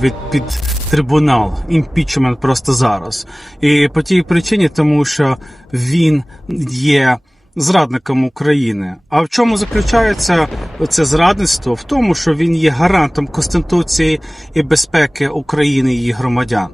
від під трибунал, імпічмент просто зараз. І по тій причині, тому що він є зрадником України. А в чому заключається це зрадництво? В тому, що він є гарантом Конституції і безпеки України і її громадян.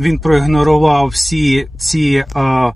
Він проігнорував всі ці а,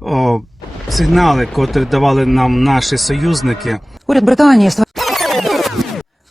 о, сигнали, котрі давали нам наші союзники. Уряд Британії.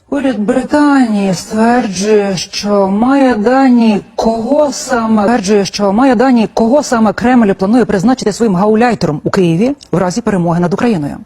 Уряд Британії стверджує, що має дані, кого саме стверджує, що має дані, кого саме Кремль планує призначити своїм гауляйтером у Києві в разі перемоги над Україною.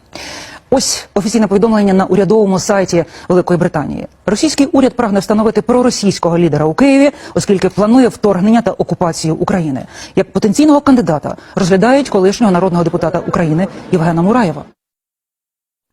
Ось офіційне повідомлення на урядовому сайті Великої Британії. Російський уряд прагне встановити проросійського лідера у Києві, оскільки планує вторгнення та окупацію України. Як потенційного кандидата розглядають колишнього народного депутата України Євгена Мураєва.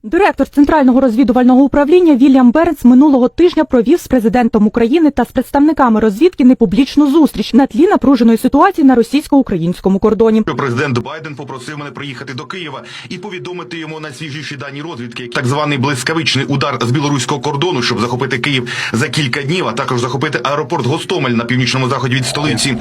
Директор Центрального розвідувального управління Вільям Бернс минулого тижня провів з президентом України та з представниками розвідки непублічну зустріч на тлі напруженої ситуації на російсько-українському кордоні. президент Байден попросив мене приїхати до Києва і повідомити йому найсвіжіші дані розвідки, так званий блискавичний удар з білоруського кордону, щоб захопити Київ за кілька днів, а також захопити аеропорт Гостомель на північному заході від столиці.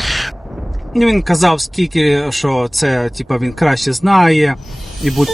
Він казав стільки, що це типа він краще знає і буде.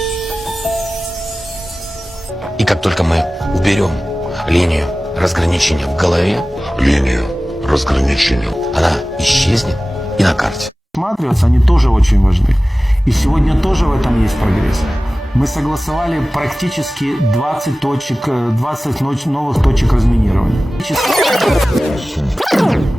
И как только мы уберем линию разграничения в голове, линию разграничения. она исчезнет и на карте. рассматриваться, они тоже очень важны. И сегодня тоже в этом есть прогресс. Мы согласовали практически 20 точек, э, 20 ноч- новых точек разминирования.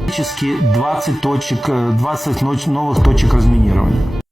Практически 20 точек, э, 20 ноч- новых точек разминирования.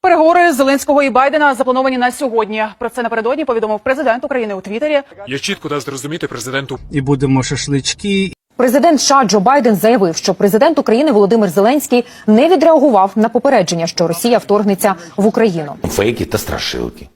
Переговори Зеленського і Байдена заплановані на сьогодні. Про це напередодні повідомив президент України у Твіттері. Я чітко дав зрозуміти президенту І будемо шашлички, Президент США Джо Байден заявив, що президент України Володимир Зеленський не відреагував на попередження, що Росія вторгнеться в Україну. Фейки та страшилки.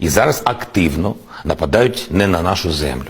І зараз активно нападають не на нашу землю,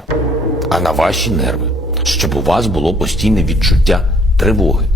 а на ваші нерви, щоб у вас було постійне відчуття тривоги.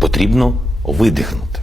Потрібно видихнути,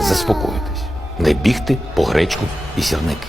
заспокоїтись, не бігти по гречку і сірники.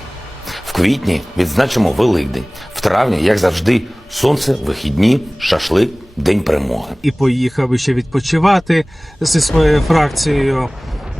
В квітні відзначимо Великдень. В травні, як завжди, сонце, вихідні, шашлик, день перемоги. і поїхав ще відпочивати зі своєю фракцією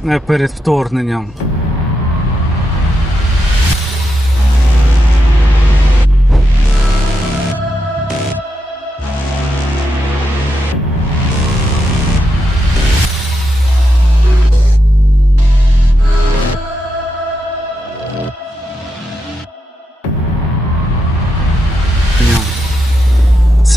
е, перед вторгненням.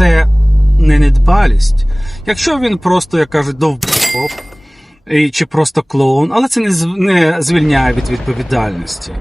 Це не недбалість. Якщо він просто, як кажуть, довбоп, чи просто клоун, але це не звільняє від відповідальності.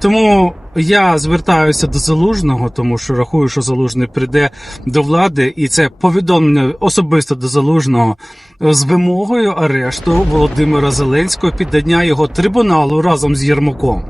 Тому я звертаюся до залужного, тому що рахую, що залужний прийде до влади, і це повідомлення особисто до залужного з вимогою арешту Володимира Зеленського піддання його трибуналу разом з Єрмаком.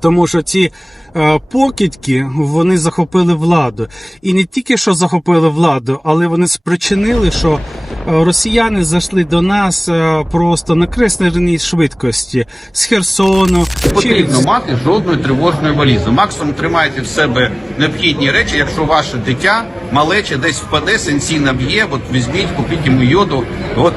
Тому що ці е, покидьки вони захопили владу, і не тільки що захопили владу, але вони спричинили, що е, росіяни зайшли до нас е, просто на креслерній швидкості з Херсону. Не потрібно мати жодної тривожної валізи. Максимум тримайте в себе необхідні речі. Якщо ваше дитя малече десь впаде, сенсі наб'є, от візьміть, купіть йому йоду. От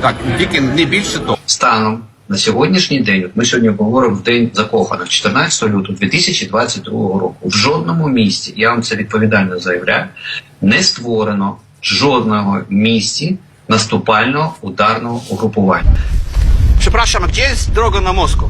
так, тільки не більше того. станом на сьогоднішній день, от ми сьогодні говоримо в день закоханих, 14 лютого 2022 року. В жодному місті, я вам це відповідально заявляю, не створено жодного місті наступального ударного угрупування. Przepraszam, gdzie jest droga na Moskwę?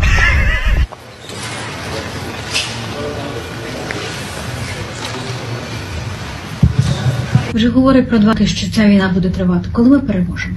Вже говорить про два тижні, що ця війна буде тривати. Коли ми переможемо?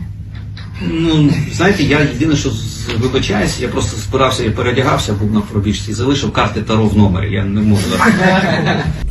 Ну знаєте, я єдине, що вибачаюсь, я просто збирався і передягався, був на пробіжці, залишив карти Таро в номері. Я не можу.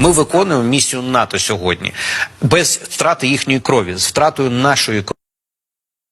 Ми виконуємо місію НАТО сьогодні без втрати їхньої крові, з втратою нашої крові.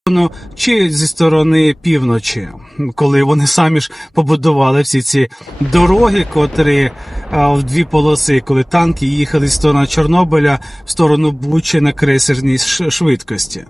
Ну, чи зі сторони півночі, коли вони самі ж побудували всі ці дороги, котрі а, в дві полоси, коли танки їхали з сторони Чорнобиля в сторону Бучі на крейсерній швидкості.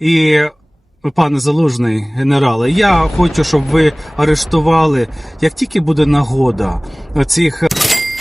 І пане залужний генерале, я хочу, щоб ви арештували, як тільки буде нагода, оцих е,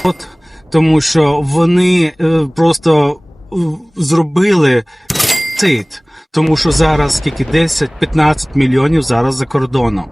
от, тому що вони е, просто е, зробили цит, тому що зараз скільки 10-15 мільйонів зараз за кордоном.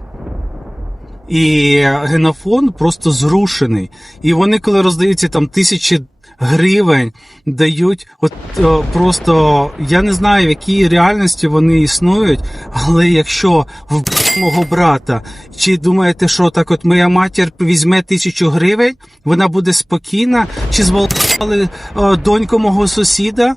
І генофонд просто зрушений. І вони, коли роздають ці там тисячі гривень, дають, от е, просто я не знаю, в якій реальності вони існують, але якщо в мого брата, чи думаєте, що так от моя матір візьме тисячу гривень, вона буде спокійна, чи звалили е, доньку мого сусіда?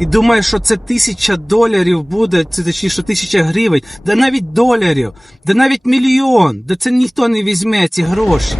І думає, що це тисяча доларів буде, це точніше тисяча гривень, да навіть доларів, да навіть мільйон, да це ніхто не візьме ці гроші.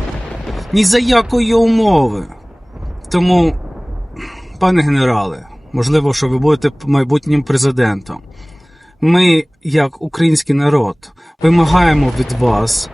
Ні за якої умови. Тому, пане генерале, можливо, що ви будете майбутнім президентом. Ми, як український народ, вимагаємо від вас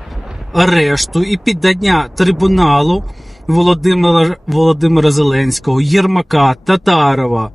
арешту і піддання трибуналу Володимира, Володимира Зеленського, Єрмака, Татарова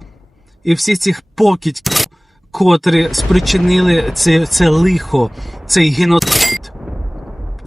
і всіх цих покидьків, котрі спричинили це, це лихо, цей геноцид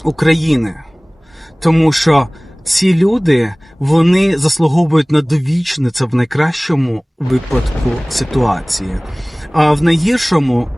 України. Тому що ці люди вони заслуговують на довічне, це в найкращому випадку ситуації. А в найгіршому,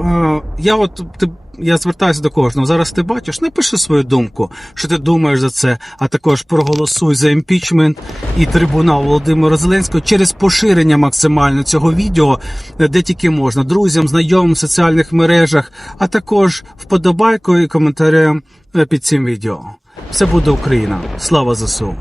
е, я от ти. Я звертаюся до кожного. Зараз ти бачиш, напиши свою думку, що ти думаєш за це, а також проголосуй за імпічмент і трибунал Володимира Зеленського через поширення максимально цього відео, де тільки можна, друзям, знайомим в соціальних мережах, а також вподобайкою і коментарем е, під цим відео. Все буде Україна. Слава ЗСУ!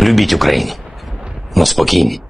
Любіть Україну. Ми спокійні,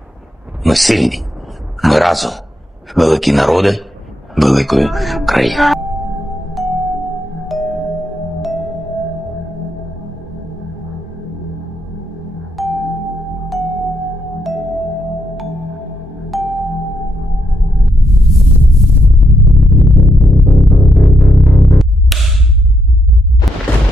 ми сильні, ми разом. Великі народи великої країни.